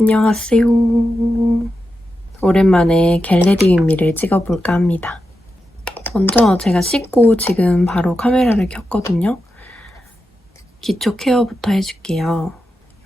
안녕하세요. 오랜만에 겟레디 윗미를 찍어볼까 합니다. 먼저 제가 씻고 지금 바로 카메라를 켰거든요. 기초 케어부터 해줄게요.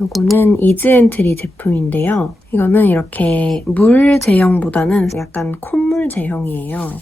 요거는 이즈엔트리 제품인데요. 이거는 이렇게 물 제형보다는 약간 콧물 제형이에요.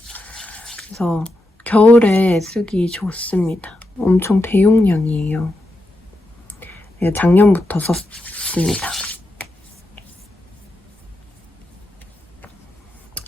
그래서 겨울에 쓰기 좋습니다. 엄청 대용량이에요. 네, 작년부터 썼습니다.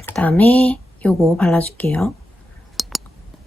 그 다음에 요거 발라줄게요.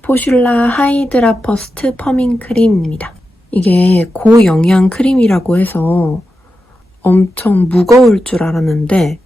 포슐라 하이드라 퍼스트 퍼밍 크림입니다. 이게 고영양 크림이라고 해서 엄청 무거울 줄 알았는데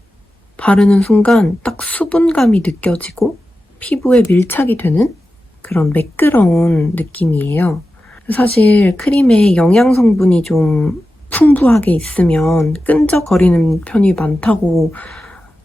바르는 순간 딱 수분감이 느껴지고 피부에 밀착이 되는 그런 매끄러운 느낌이에요. 사실 크림에 영양 성분이 좀 풍부하게 있으면 끈적거리는 편이 많다고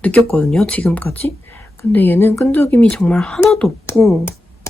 느꼈거든요, 지금까지. 근데 얘는 끈적임이 정말 하나도 없고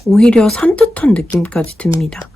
오히려 산뜻한 느낌까지 듭니다.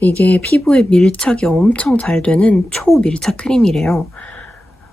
이게 피부에 밀착이 엄청 잘 되는 초밀착 크림이래요.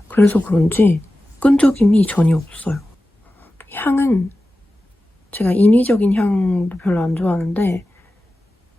그래서 그런지 끈적임이 전혀 없어요. 향은 제가 인위적인 향도 별로 안 좋아하는데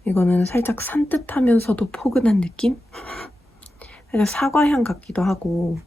이거는 살짝 산뜻하면서도 포근한 느낌? 사과향 같기도 하고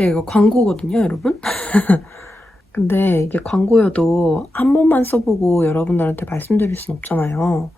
제가 이거 광고거든요, 여러분? 근데 이게 광고여도 한 번만 써보고 여러분들한테 말씀드릴 순 없잖아요.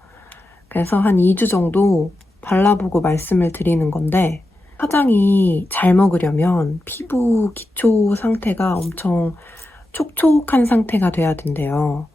그래서 한 2주 정도 발라보고 말씀을 드리는 건데 화장이 잘 먹으려면 피부 기초 상태가 엄청 촉촉한 상태가 돼야 된대요.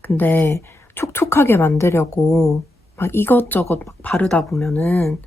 근데 촉촉하게 만들려고 막 이것저것 막 바르다 보면은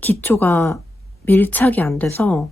기초가 밀착이 안 돼서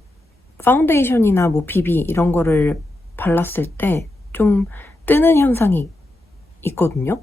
파운데이션이나 뭐 비비 이런 거를 발랐을 때 좀 뜨는 현상이 있거든요.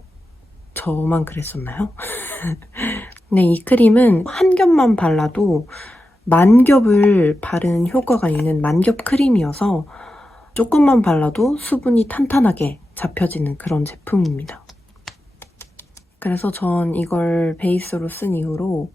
저만 그랬었나요? 근데 이 크림은 한 겹만 발라도 만 겹을 바른 효과가 있는 만겹 크림이어서 조금만 발라도 수분이 탄탄하게 잡혀지는 그런 제품입니다. 그래서 전 이걸 베이스로 쓴 이후로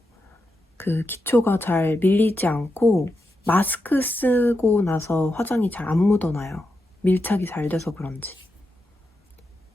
그 기초가 잘 밀리지 않고 마스크 쓰고 나서 화장이 잘 안 묻어나요. 밀착이 잘 돼서 그런지.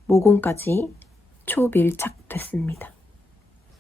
모공까지 초밀착 됐습니다.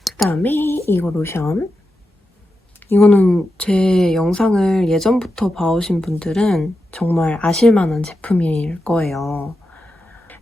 그 다음에 이거 로션. 이거는 제 영상을 예전부터 봐오신 분들은 정말 아실만한 제품일 거예요.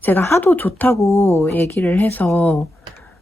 제가 하도 좋다고 얘기를 해서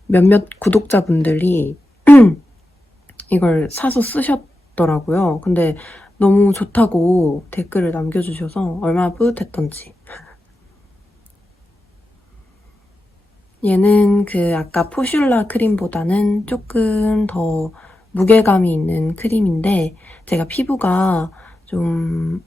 몇몇 구독자분들이 이걸 사서 쓰셨더라고요. 근데 너무 좋다고 댓글을 남겨주셔서 얼마나 뿌듯했던지. 얘는 그 아까 포슐라 크림보다는 조금 더 무게감이 있는 크림인데 제가 피부가 좀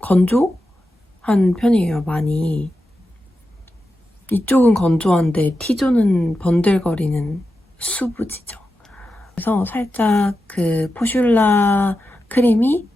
건조한 편이에요, 많이. 이쪽은 건조한데 T존은 번들거리는 수부지죠. 그래서 살짝 그 포슐라 크림이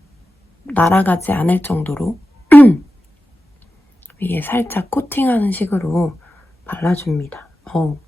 날아가지 않을 정도로 위에 살짝 코팅하는 식으로 발라줍니다. 어.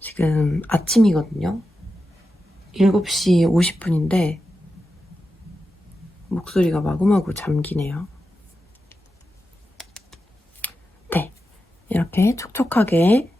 지금 아침이거든요. 7시 50분인데 목소리가 마구마구 잠기네요. 네, 이렇게 촉촉하게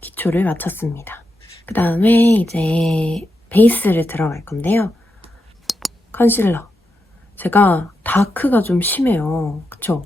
기초를 마쳤습니다. 그 다음에 이제 베이스를 들어갈 건데요. 컨실러. 제가 다크가 좀 심해요. 그쵸?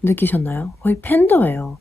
느끼셨나요? 거의 팬더예요.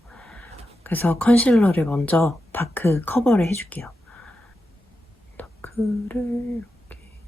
그래서 컨실러를 먼저 다크 커버를 해줄게요. 다크를 이렇게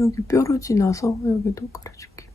여기 뾰루 지 나서 여기도 그려줄게요.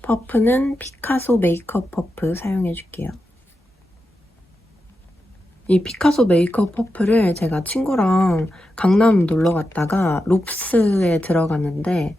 퍼프는 피카소 메이크업 퍼프 사용해줄게요. 이 피카소 메이크업 퍼프를 제가 친구랑 강남 놀러 갔다가 롭스에 들어갔는데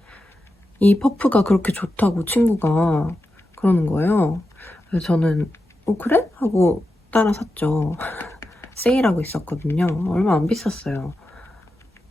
이 퍼프가 그렇게 좋다고 친구가 그러는 거예요. 그래서 저는 어 그래? 하고 따라 샀죠. 세일하고 있었거든요. 얼마 안 비쌌어요.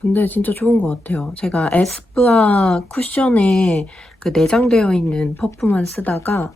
근데 진짜 좋은 것 같아요. 제가 에스쁘아 쿠션에 그 내장되어 있는 퍼프만 쓰다가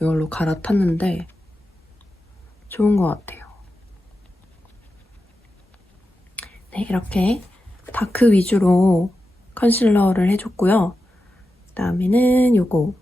이걸로 갈아탔는데 좋은 것 같아요. 네, 이렇게 다크 위주로 컨실러를 해줬고요. 그 다음에는 요거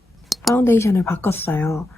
파운데이션을 바꿨어요.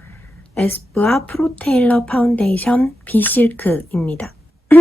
에스쁘아 프로테일러 파운데이션 비실크입니다.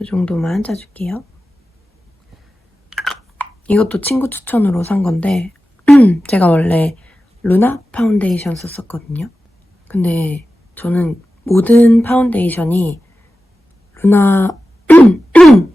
이 정도만 짜줄게요. 이것도 친구 추천으로 산 건데 제가 원래 루나 파운데이션 썼었거든요. 근데 저는 모든 파운데이션이 루나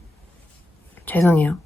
죄송해요.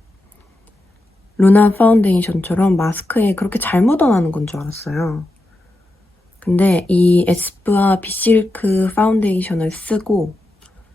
루나 파운데이션처럼 마스크에 그렇게 잘 묻어나는 건 줄 알았어요. 근데 이 에스쁘아 비실크 파운데이션을 쓰고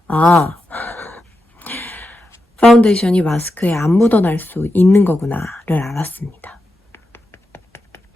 아 파운데이션이 마스크에 안 묻어날 수 있는 거구나를 알았습니다.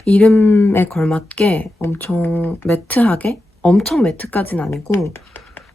이름에 걸맞게 엄청 매트하게 엄청 매트까진 아니고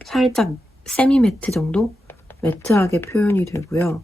살짝 세미 매트 정도 매트하게 표현이 되고요.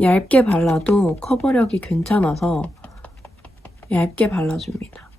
얇게 발라도 커버력이 괜찮아서 얇게 발라줍니다.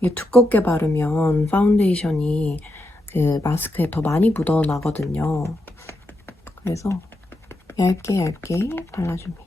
이게 두껍게 바르면 파운데이션이 그 마스크에 더 많이 묻어나거든요. 그래서 얇게 얇게 발라줍니다.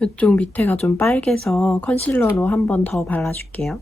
이쪽 밑에가 좀 빨개서 컨실러로 한 번 더 발라줄게요.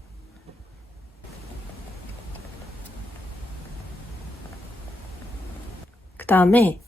그 다음에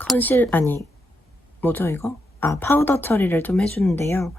컨실, 아니, 뭐죠 이거? 아, 파우더 처리를 좀 해주는데요.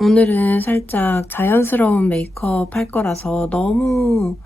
오늘은 살짝 자연스러운 메이크업 할 거라서 너무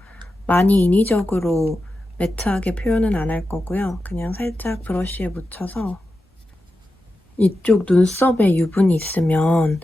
많이 인위적으로 매트하게 표현은 안 할 거고요. 그냥 살짝 브러쉬에 묻혀서 이쪽 눈썹에 유분이 있으면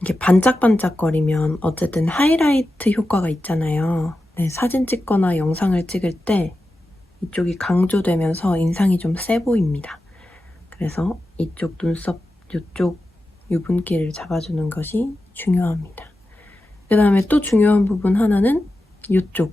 이게 반짝반짝거리면 어쨌든 하이라이트 효과가 있잖아요. 네, 사진 찍거나 영상을 찍을 때 이쪽이 강조되면서 인상이 좀 세 보입니다. 그래서 이쪽 눈썹, 이쪽 유분기를 잡아주는 것이 중요합니다. 그 다음에 또 중요한 부분 하나는 이쪽.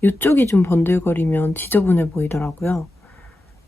이쪽이 좀 번들거리면 지저분해 보이더라고요.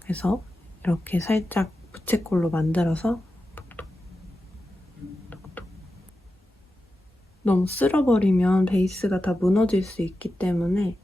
그래서 이렇게 살짝 부채꼴로 만들어서 톡톡 너무 쓸어버리면 베이스가 다 무너질 수 있기 때문에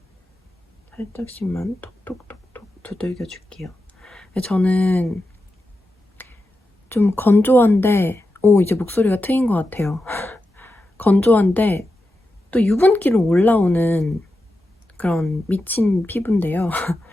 살짝씩만 톡톡톡톡 두들겨 줄게요. 저는 좀 건조한데 오 이제 목소리가 트인 것 같아요. 건조한데 또 유분기로 올라오는 그런 미친 피부인데요.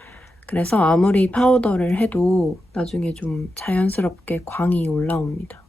그래서 아무리 파우더를 해도 나중에 좀 자연스럽게 광이 올라옵니다.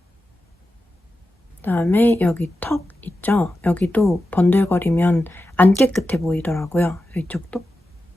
그다음에 여기 턱 있죠? 여기도 번들거리면 안 깨끗해 보이더라고요. 이쪽도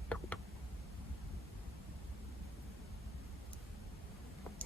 톡톡.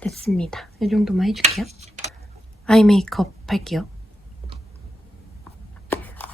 됐습니다. 이 정도만 해줄게요. 아이 메이크업 할게요.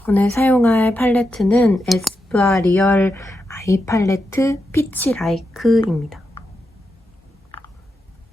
오늘 사용할 팔레트는 에스쁘아 리얼 아이 팔레트 피치 라이크입니다.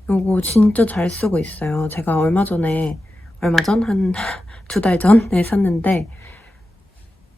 이거 진짜 잘 쓰고 있어요. 제가 얼마 전에, 얼마 전? 한 두 달 전에 샀는데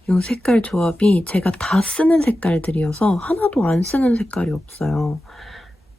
이 색깔 조합이 제가 다 쓰는 색깔들이어서 하나도 안 쓰는 색깔이 없어요.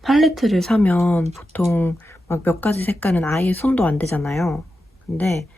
팔레트를 사면 보통 막 몇 가지 색깔은 아예 손도 안 대잖아요. 근데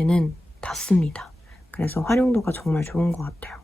얘는 다 씁니다. 그래서 활용도가 정말 좋은 것 같아요.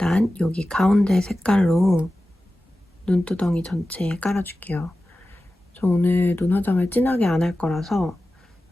일단 여기 가운데 색깔로 눈두덩이 전체에 깔아줄게요. 저 오늘 눈 화장을 진하게 안 할 거라서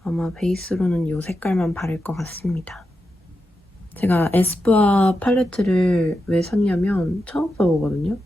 아마 베이스로는 이 색깔만 바를 것 같습니다. 제가 에스쁘아 팔레트를 왜 샀냐면 처음 써보거든요.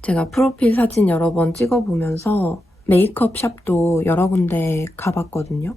제가 프로필 사진 여러 번 찍어보면서 메이크업 샵도 여러 군데 가봤거든요.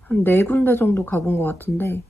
한 네 군데 정도 가본 것 같은데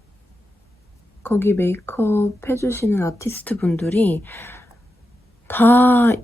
거기 메이크업 해주시는 아티스트 분들이 다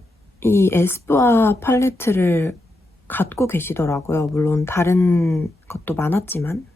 이 에스쁘아 팔레트를 갖고 계시더라고요. 물론 다른 것도 많았지만.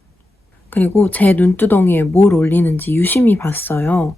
그리고 제 눈두덩이에 뭘 올리는지 유심히 봤어요.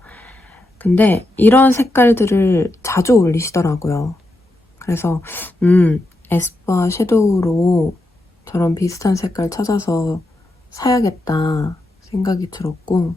근데 이런 색깔들을 자주 올리시더라고요. 그래서 음 에스쁘아 섀도우로 저런 비슷한 색깔 찾아서 사야겠다 생각이 들었고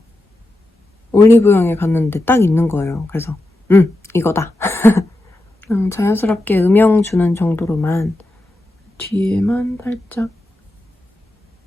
올리브영에 갔는데 딱 있는 거예요. 그래서 음 이거다. 음, 자연스럽게 음영 주는 정도로만 뒤에만 살짝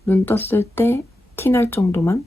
눈 떴을 때 티 날 정도만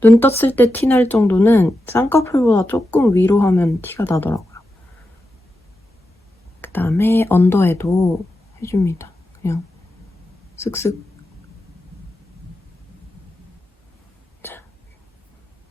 눈 떴을 때 티 날 정도는 쌍꺼풀보다 조금 위로 하면 티가 나더라고요. 그 다음에 언더에도 해줍니다. 그냥 쓱쓱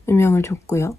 음영을 줬고요.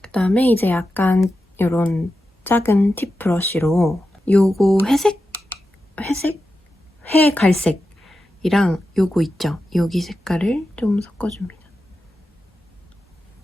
그 다음에 이제 약간 이런 작은 팁 브러쉬로 요거 회색? 회색? 회 갈색이랑 요거 있죠? 여기 색깔을 좀 섞어줍니다.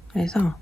그래서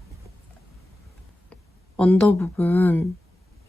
언더 부분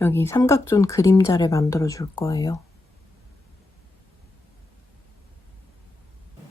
여기 삼각존 그림자를 만들어 줄 거예요.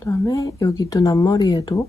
그다음에 여기 눈 앞머리에도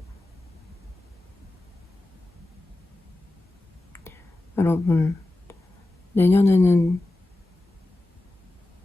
여러분 내년에는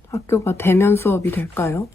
학교가 대면 수업이 될까요?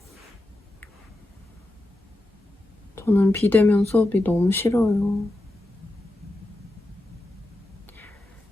저는 비대면 수업이 너무 싫어요.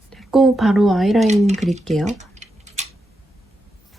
됐고 바로 아이라인 그릴게요.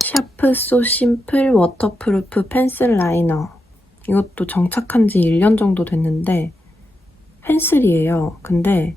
샤프 소 심플 워터프루프 펜슬 라이너 이것도 정착한 지 1년 정도 됐는데 펜슬이에요. 근데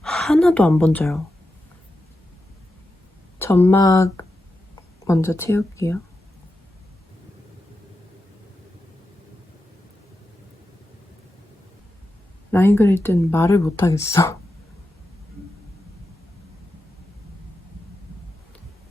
하나도 안 번져요. 점막 먼저 채울게요. 라인 그릴 땐 말을 못하겠어.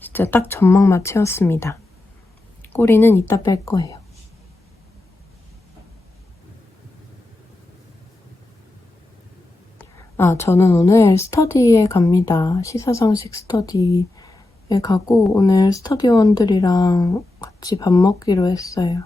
진짜 딱 점막만 채웠습니다. 꼬리는 이따 뺄 거예요. 아, 저는 오늘 스터디에 갑니다. 시사상식 스터디에 가고 오늘 스터디원들이랑 같이 밥 먹기로 했어요.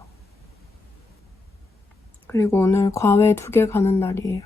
그리고 오늘 과외 두 개 가는 날이에요.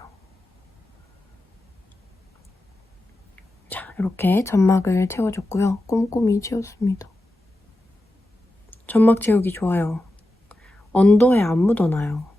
자, 이렇게 점막을 채워줬고요. 꼼꼼히 채웠습니다. 점막 채우기 좋아요. 언더에 안 묻어나요.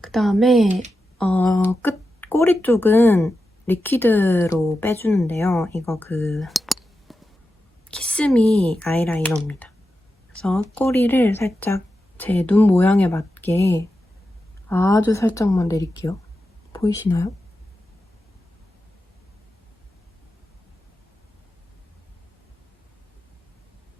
그 다음에 어, 끝 꼬리 쪽은 리퀴드로 빼주는데요. 이거 그 키스미 아이라이너입니다. 그래서 꼬리를 살짝 제 눈 모양에 맞게 아주 살짝만 내릴게요. 보이시나요?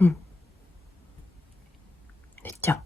음. 됐죠?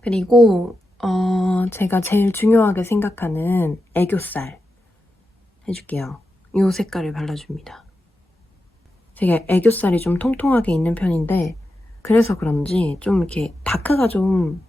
그리고 어, 제가 제일 중요하게 생각하는 애교살 해줄게요. 이 색깔을 발라줍니다. 제가 애교살이 좀 통통하게 있는 편인데 그래서 그런지 좀 이렇게 다크가 좀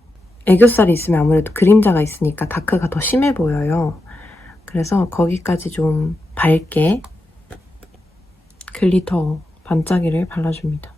애교살이 있으면 아무래도 그림자가 있으니까 다크가 더 심해 보여요. 그래서 거기까지 좀 밝게 글리터 반짝이를 발라줍니다.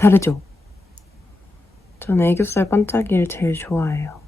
다르죠? 저는 애교살 반짝이를 제일 좋아해요.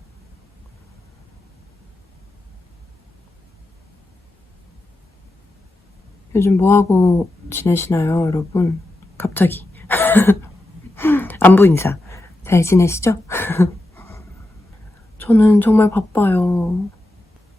요즘 뭐하고 지내시나요, 여러분? 갑자기. 안부 인사. 잘 지내시죠? 저는 정말 바빠요.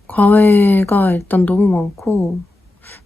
과외가 일단 너무 많고,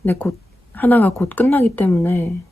근데 곧, 하나가 곧 끝나기 때문에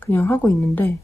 그냥 하고 있는데,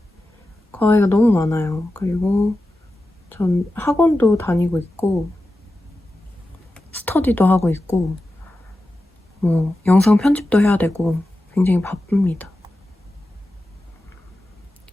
과외가 너무 많아요. 그리고 전 학원도 다니고 있고, 스터디도 하고 있고, 뭐, 영상 편집도 해야 되고, 굉장히 바쁩니다.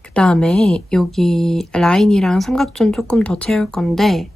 그 다음에 여기 라인이랑 삼각존 조금 더 채울 건데,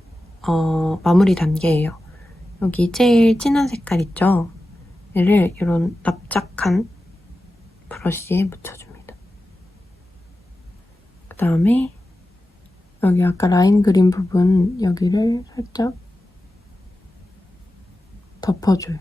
어, 마무리 단계예요. 여기 제일 진한 색깔 있죠? 얘를 이런 납작한 브러쉬에 묻혀줍니다. 그 다음에 여기 아까 라인 그린 부분 여기를 살짝 덮어줘요.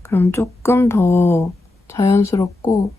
그럼 조금 더 자연스럽고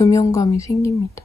음영감이 생깁니다.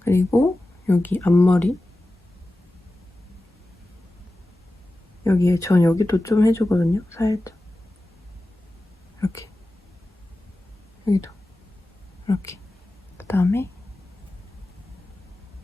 그리고 여기 앞머리 여기에 전 여기도 좀 해주거든요. 살짝 이렇게 여기도 이렇게 그 다음에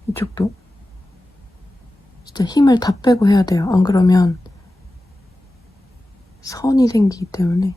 이쪽도 진짜 힘을 다 빼고 해야 돼요. 안 그러면 선이 생기기 때문에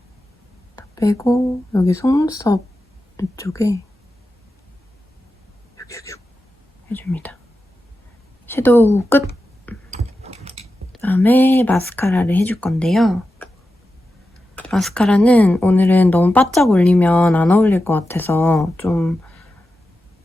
다 빼고 여기 속눈썹 이쪽에 슉슉슉 해줍니다. 섀도우 끝! 그다음에 마스카라를 해줄 건데요. 마스카라는 오늘은 너무 바짝 올리면 안 어울릴 것 같아서 좀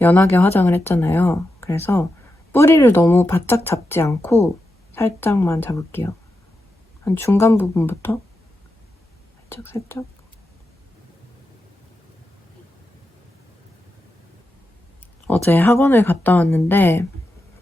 연하게 화장을 했잖아요. 그래서 뿌리를 너무 바짝 잡지 않고 살짝만 잡을게요. 한 중간 부분부터 살짝 살짝 어제 학원을 갔다 왔는데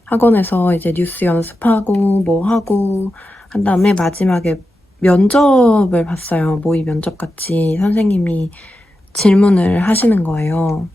학원에서 이제 뉴스 연습하고 뭐 하고 한 다음에 마지막에 면접을 봤어요. 모의 면접 같이 선생님이 질문을 하시는 거예요.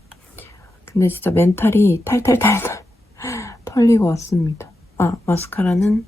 근데 진짜 멘탈이 탈탈탈탈 털리고 왔습니다. 아, 마스카라는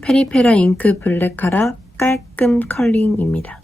페리페라 잉크 블랙카라 깔끔 컬링입니다.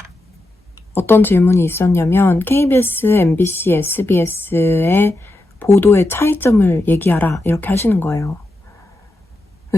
어떤 질문이 있었냐면 KBS, MBC, SBS의 보도의 차이점을 얘기하라 이렇게 하시는 거예요.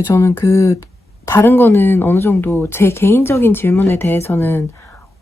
저는 그 다른 거는 어느 정도 제 개인적인 질문에 대해서는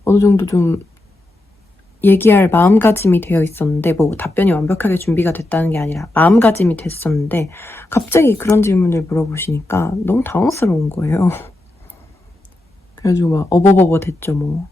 어느 정도 좀 얘기할 마음가짐이 되어 있었는데 뭐 답변이 완벽하게 준비가 됐다는 게 아니라 마음가짐이 됐었는데 갑자기 그런 질문을 물어보시니까 너무 당황스러운 거예요. 그래가지고 막 어버버버 됐죠 뭐.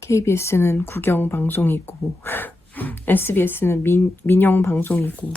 KBS는 국영 방송이고 SBS는 민, 민영 방송이고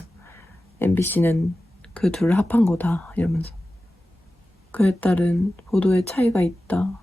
MBC는 그 둘을 합한 거다 이러면서 그에 따른 보도의 차이가 있다.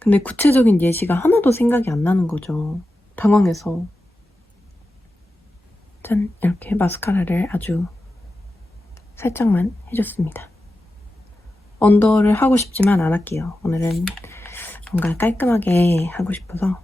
근데 구체적인 예시가 하나도 생각이 안 나는 거죠. 당황해서. 짠, 이렇게 마스카라를 아주 살짝만 해줬습니다. 언더를 하고 싶지만 안 할게요. 오늘은 뭔가 깔끔하게 하고 싶어서.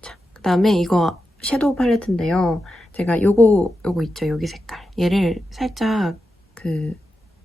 자, 그 다음에 이거 섀도우 팔레트인데요. 제가 요거, 요거 있죠. 여기 색깔. 얘를 살짝 그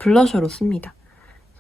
블러셔로 씁니다.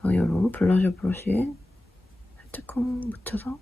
그래서 이런 블러셔 브러쉬에 살짝 쿵 묻혀서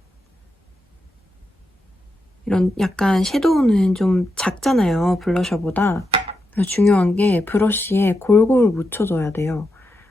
이런 약간 섀도우는 좀 작잖아요. 블러셔보다. 그래서 중요한 게 브러쉬에 골고루 묻혀줘야 돼요.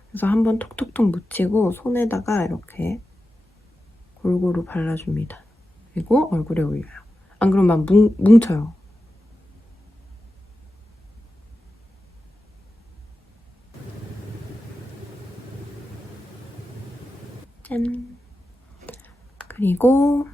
그래서 한번 톡톡톡 묻히고 손에다가 이렇게 골고루 발라줍니다. 그리고 얼굴에 올려요. 안 그러면 막 뭉, 뭉쳐요. 짠. 그리고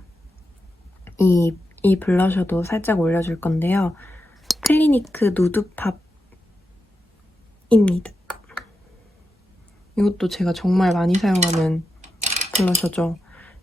이, 이 블러셔도 살짝 올려줄 건데요. 클리니크 누드팝입니다. 이것도 제가 정말 많이 사용하는 블러셔죠.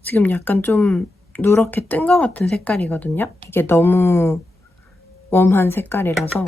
지금 약간 좀 누렇게 뜬 것 같은 색깔이거든요. 이게 너무 웜한 색깔이라서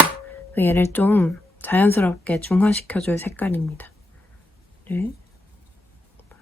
얘를 좀 자연스럽게 중화시켜줄 색깔입니다. 를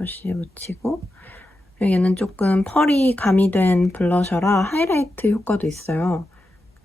브러쉬에 묻히고 얘는 조금 펄이 가미된 블러셔라 하이라이트 효과도 있어요.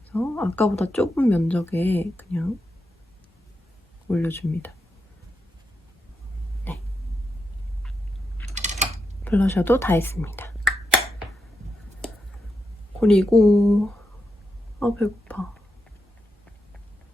그래서 아까보다 좁은 면적에 그냥 올려줍니다. 네. 블러셔도 다 했습니다. 그리고 아 배고파.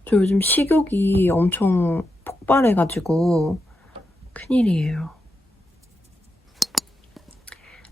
저 요즘 식욕이 엄청 폭발해가지고 큰일이에요.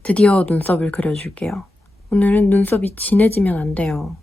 드디어 눈썹을 그려줄게요. 오늘은 눈썹이 진해지면 안 돼요.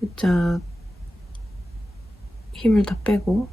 살짝 힘을 다 빼고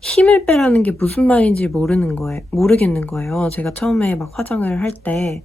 힘을 빼라는 게 무슨 말인지 모르는 거예요. 모르겠는 거예요. 제가 처음에 막 화장을 할 때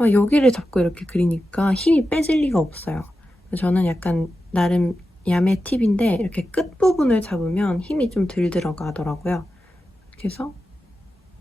여기를 잡고 이렇게 그리니까 힘이 빼질 리가 없어요. 저는 약간 나름 야매 팁인데 이렇게 끝 부분을 잡으면 힘이 좀 덜 들어가더라고요. 이렇게 해서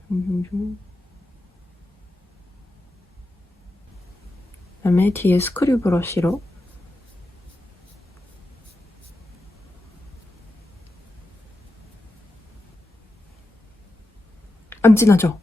슝슝슝 그다음에 뒤에 스크류 브러쉬로 안 진하죠?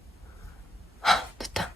하, 됐다.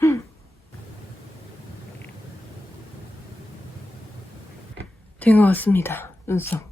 된 것 같습니다. 눈썹.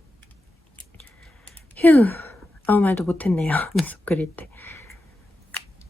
휴. 아무 말도 못했네요. 눈썹 그릴 때.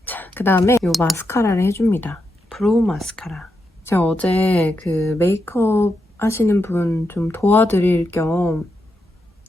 자, 그 다음에 이 마스카라를 해줍니다. 브로우 마스카라. 제가 어제 그 메이크업 하시는 분 좀 도와드릴 겸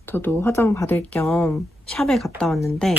저도 화장 받을 겸 샵에 갔다 왔는데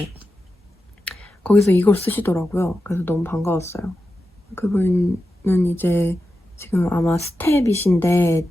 거기서 이걸 쓰시더라고요. 그래서 너무 반가웠어요. 그분은 이제 지금 아마 스텝이신데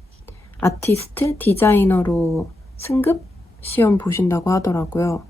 아티스트 디자이너로 승급 시험 보신다고 하더라고요.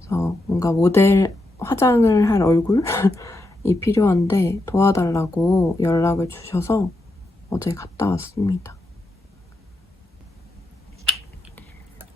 그래서 뭔가 모델 화장을 할 얼굴이 필요한데 도와달라고 연락을 주셔서 어제 갔다 왔습니다.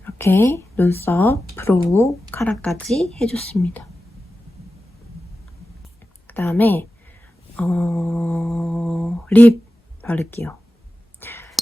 이렇게 눈썹, 브로우, 카라까지 해줬습니다. 그 다음에 어... 립 바를게요.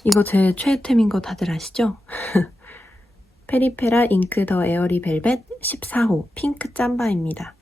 이거 제 최애템인 거 다들 아시죠? 페리페라 잉크 더 에어리 벨벳 14호 핑크 짬바입니다.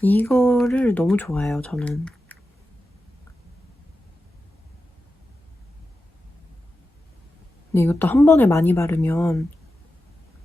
이거를 너무 좋아해요, 저는. 근데 이것도 한 번에 많이 바르면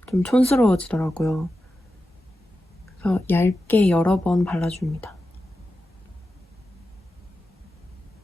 좀 촌스러워지더라고요. 그래서 얇게 여러 번 발라줍니다.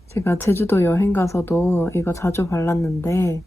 제가 제주도 여행 가서도 이거 자주 발랐는데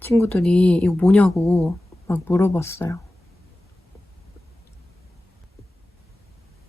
친구들이 이거 뭐냐고 막 물어봤어요.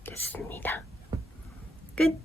됐습니다. 끝!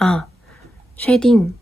아, 쉐딩.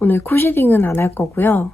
오늘 코 쉐딩은 안 할 거고요.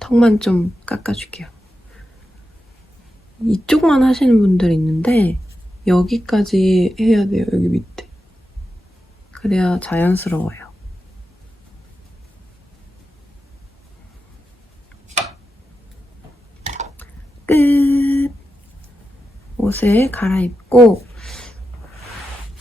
턱만 좀 깎아줄게요. 이쪽만 하시는 분들 있는데 여기까지 해야 돼요, 여기 밑에. 그래야 자연스러워요. 끝! 옷을 갈아입고,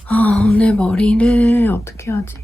아, 오늘 머리를 어떻게 하지?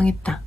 망했다.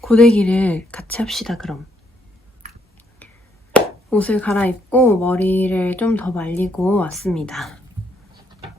고데기를 같이 합시다, 그럼. 옷을 갈아입고 머리를 좀 더 말리고 왔습니다.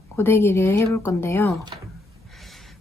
고데기를 해볼 건데요.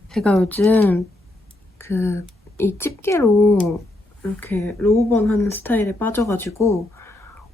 제가 요즘 그, 이 집게로 이렇게 로우번 하는 스타일에 빠져가지고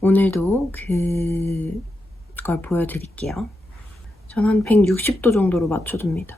오늘도 그, 걸 보여드릴게요. 전 한 160도 정도로 맞춰줍니다.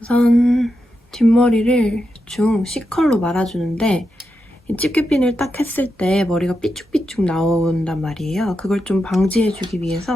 우선 뒷머리를 중 C컬로 말아주는데 이 집게핀을 딱 했을 때 머리가 삐쭉삐쭉 나온단 말이에요. 그걸 좀 방지해주기 위해서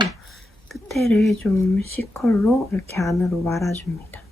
끝에를 좀 C컬로 이렇게 안으로 말아줍니다.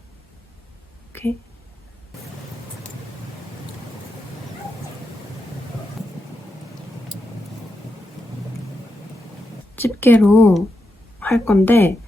이렇게. 집게로 할 건데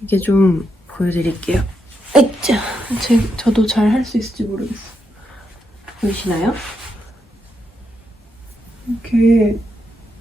이게 좀 보여드릴게요. 으쌰! 제, 저도 잘 할 수 있을지 모르겠어. 보이시나요? 이렇게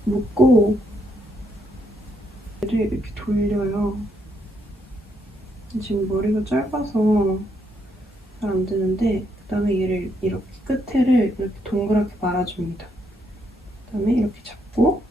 묶고 얘를 이렇게 돌려요. 지금 머리가 짧아서 잘 안 되는데 그 다음에 얘를 이렇게 끝에를 이렇게 동그랗게 말아줍니다. 그 다음에 이렇게 잡고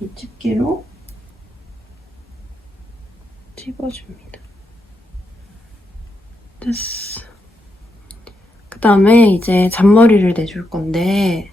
이 집게로 찝어줍니다. 그 다음에 이제 잔머리를 내줄 건데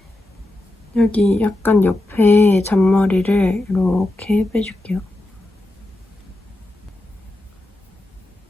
여기 약간 옆에 잔머리를 이렇게 빼줄게요.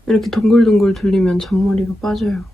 이렇게 동글동글 돌리면 잔머리가 빠져요.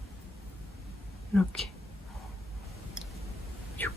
이렇게. 슉.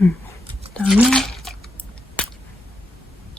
음, 그 다음에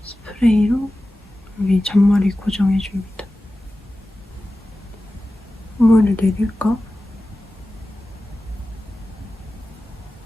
스프레이로 여기 잔머리 고정해줍니다. 앞머리 내릴까?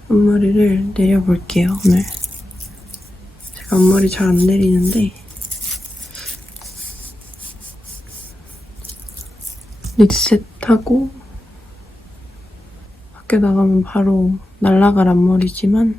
앞머리를 내려볼게요, 오늘. 제가 앞머리 잘 안 내리는데 리셋하고 밖에 나가면 바로 날아갈 앞머리지만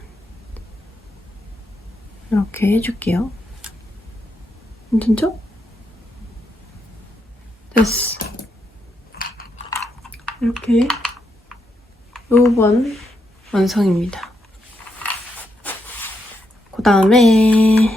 이렇게 해줄게요. 괜찮죠? 됐어. 이렇게 로번 완성입니다. 그 다음에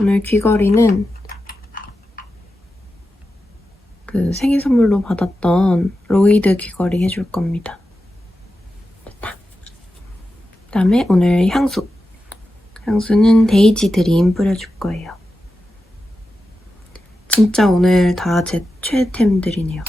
오늘 귀걸이는 그 생일 선물로 받았던 로이드 귀걸이 해줄 겁니다. 됐다. 그 다음에 오늘 향수. 향수는 데이지 드림 뿌려줄 거예요. 진짜 오늘 다 제 최애템들이네요.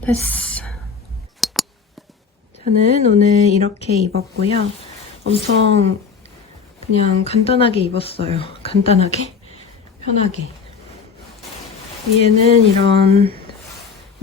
됐어. 저는 오늘 이렇게 입었고요. 엄청 그냥 간단하게 입었어요. 간단하게? 편하게. 위에는 이런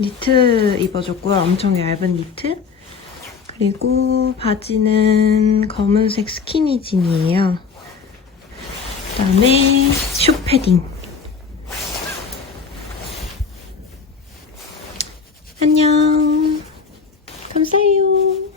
니트 입어줬고요. 엄청 얇은 니트. 그리고 바지는 검은색 스키니진이에요. 그 다음에 슈 패딩. 안녕. 감사해요.